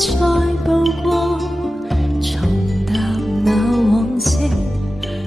再步过，重踏那往昔，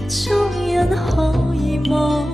足印可以望。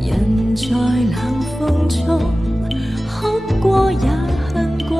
人在冷风中哭过也恨过，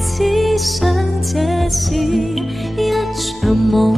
只想这是一场梦，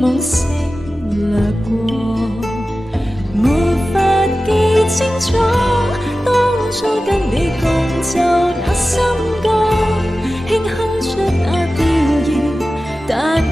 梦醒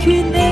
chuyên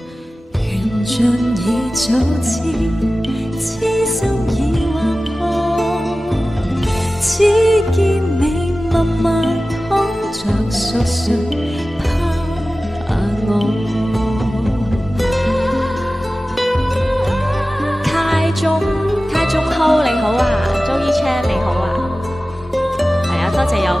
謝有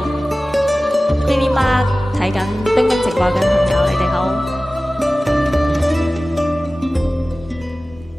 Billy Mark 睇紧冰冰直播嘅朋友，你哋好。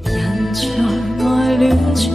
人在爱恋中，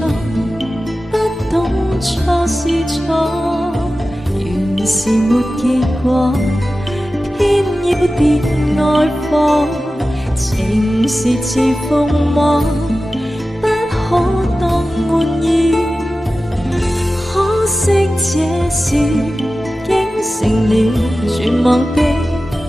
不懂错是错，原是没结果，偏要跌愛火，情是似風魔，不可當玩意。惜这事竟成了絕望的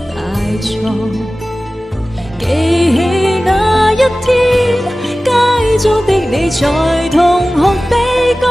大错。记起那一天，街中的你在同学悲歌，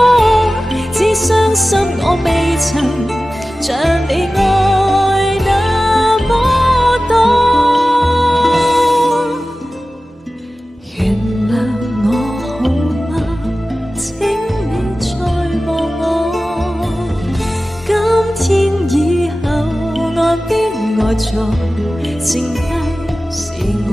只相信我未曾像你爱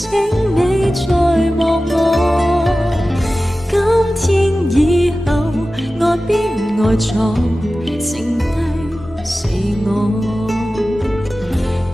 请你再望我。今天以后，岸邊呆坐，剩低是我。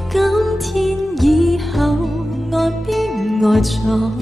今天以后，岸邊呆坐，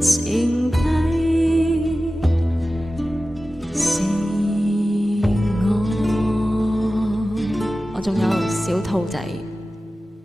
剩低是我。我仲有小兔仔，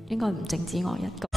应该唔净止我一个。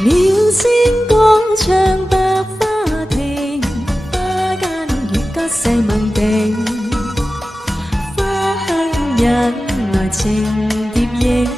撩星光唱百花亭，花间月隔世盟定，花香引来情蝶影，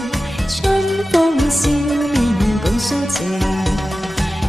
春风笑面共诉情，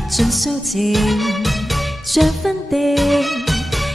尽诉情着分定，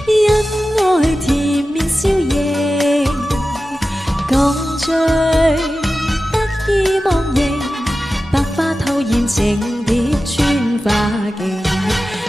因爱甜面笑盈，共醉得意忘形。百花吐现情 蝶穿花径，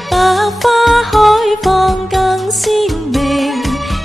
百花开放更鲜明，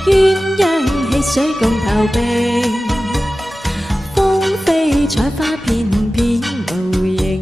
鸳鸯戏水共投并，风飞彩花片片无形，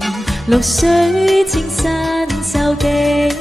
绿水青山秀景，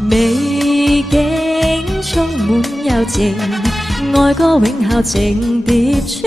美景充满柔情，爱歌永效情蝶穿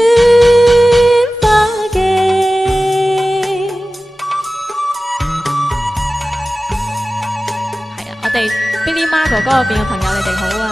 Billy Mark 哥哥嗰邊嘅朋友，你哋好啊！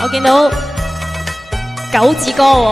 我見到九子哥喎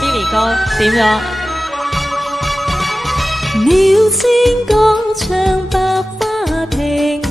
，Billy 哥點咗？撩星歌唱百花亭，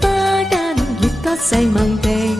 花間月隔世盟定，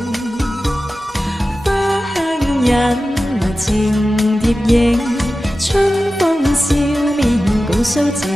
花香引來情蝶影，春風笑面共訴情，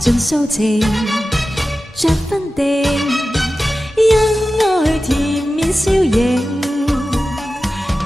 盡訴情着分定，因愛甜面笑盈，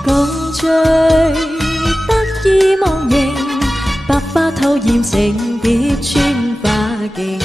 共醉得意忘形。百花吐艳情蝶穿花径，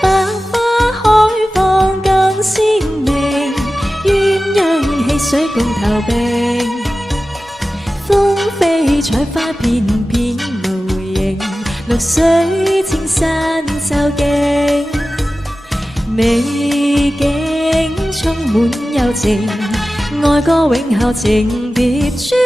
百花开放更鲜明，鸳鸯戏水共投并，风飞 采花片片无形，绿水青山秀景，美景 充满幽情，爱歌永孝情别穿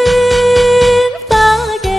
花镜。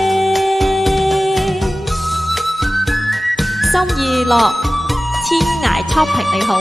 心意乐天涯 topic 你好，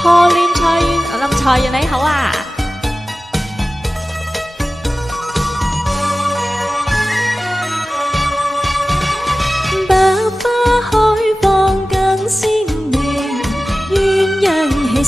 破亂菜園林菜園你好啊！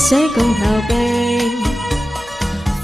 鸯戏水共投并。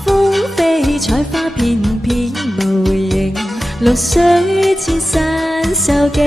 风飞采花片片无形，绿水千山秀景，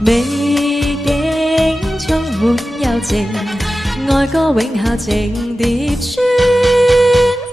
美景充满幽情，爱歌永孝情叠穿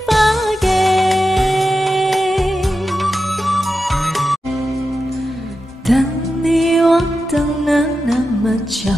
花镜。等你，我等了那么久，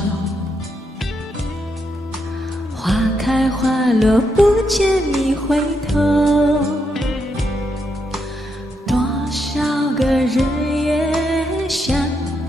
花开花落不见你回头，多少个日夜想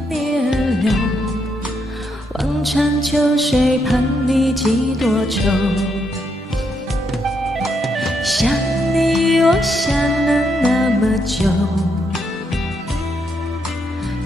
你而流，望穿秋水盼你几多愁。想你，我想了那么久。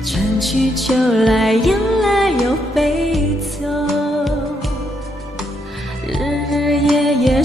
春去秋来，雁来又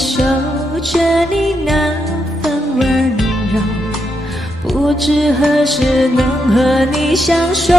守着你那份温柔，不知何时能和你相守，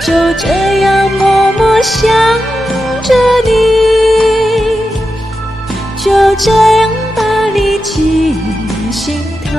就这样默默想着你，就这样把你记心头。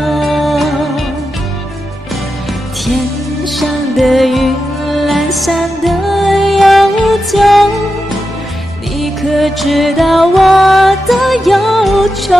天上的云，懒散的游走，知道我的忧愁？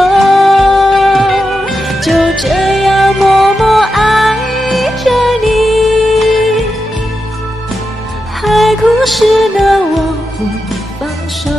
就这样默默爱着你，海枯石烂我不放手。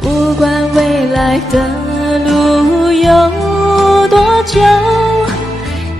不管未来的路有多久。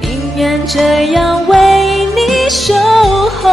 宁愿这样为你守候，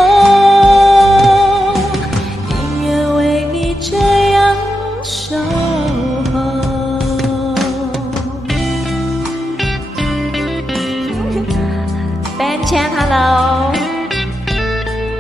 hello，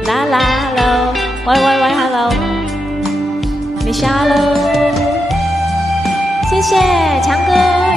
啦啦 hello，喂喂喂 hello，米莎 hello，謝謝強哥，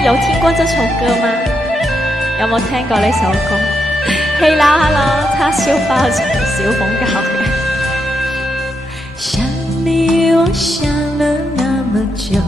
有聽過這首歌嗎？有冇聽過呢首歌？嘿啦 hello，叉燒包小鳳教嘅。想你，我想了那么久，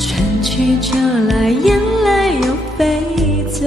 春去秋来，雁来又飞走，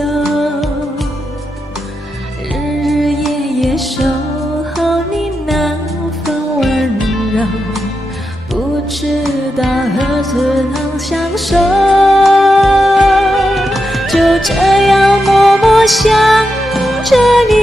守候你那份温柔，不知道何时能相守，就这样默默想着你。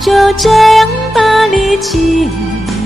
就这样把你记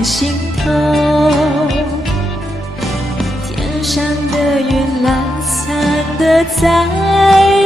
心头。天上的云懒散的在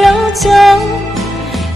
游走，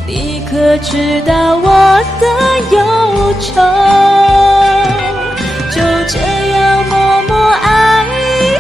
你可知道我的忧愁？就这样默默爱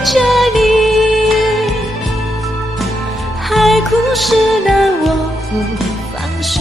着你，海枯石烂我不放手。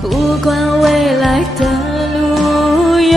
不管未来的路有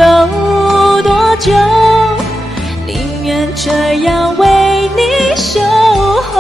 多久，宁愿这样为你守候，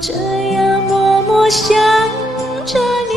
这样默默想着你，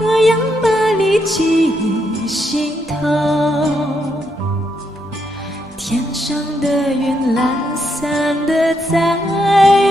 这样把你记心头。天上的云懒散的在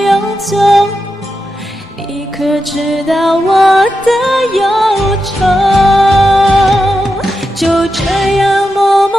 游走，你可知道我的忧愁？就这样默默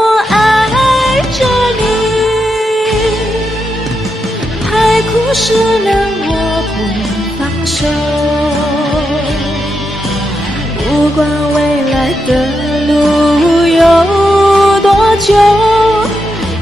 你，海枯石烂我不放。手。不管未来的路有多久，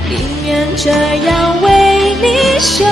宁愿这样为你守